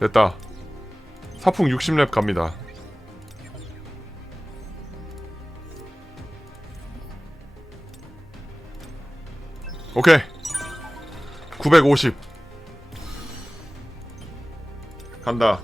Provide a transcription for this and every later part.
됐다. 사풍 60렙 갑니다. 오케이. 950 간다.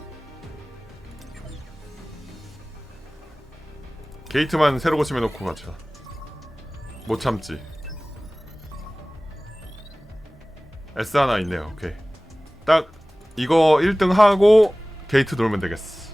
게이트만 새로 고침해 놓고 가자. 못 참지. S 하나 있네요. 오케이. 딱 이거 1등 하고 게이트 돌면 되겠어.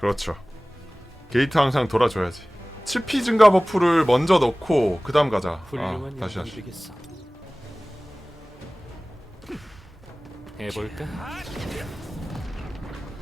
그렇죠. 게이트 항상 돌아줘야지. 치피 증가 버프를 먼저 넣고 그 다음 가자. 아 다시 다시 영웅이겠어. 해볼까?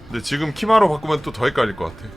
근데 지금 키마로 바꾸면 또 더 헷갈릴 것 같아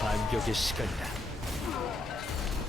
반격의 시간이다.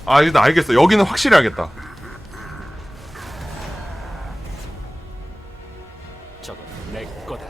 아 일단 알겠어 여기는 확실히 알겠다 저건 내 거다.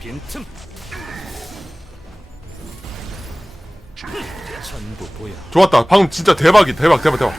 빈틈. 전부 보여. 좋았다 방금 진짜 대박이 대박 대박 대박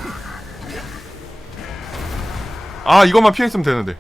아 이것만 피했으면 되는데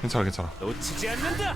괜찮아 괜찮아 놓치지 않는다.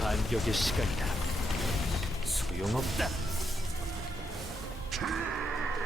반격의 시간이다. 소용없다.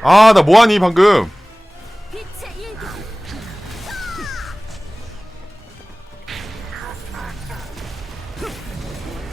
아 나 뭐하니 방금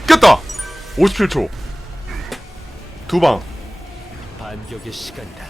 깼다 57초 두 방 반격의 시간이다.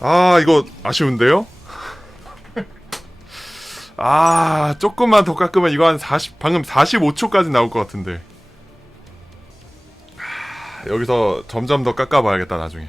아 이거 아쉬운데요? 아 조금만 더 깎으면 이거 한 40, 방금 45초까지 나올 것 같은데. 하, 여기서 점점 더 깎아봐야겠다 나중에.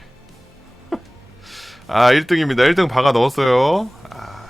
아 1등입니다. 1등 박아 넣었어요. 아.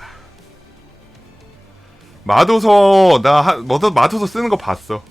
마도서 나 하- 마도, 마도서 쓰는 거 봤어.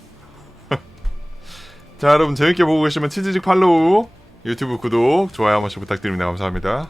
자 여러분 재밌게 보고 계시면 치즈직 팔로우 유튜브 구독 좋아요 한 번씩 부탁드립니다. 감사합니다.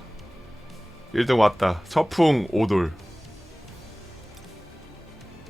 1등 왔다. 서풍 오돌.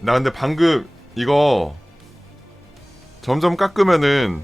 나 근데 방금 이거 점점 깎으면은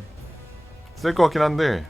셀것 같긴 한데.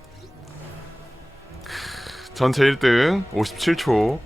크, 전체 1등 57초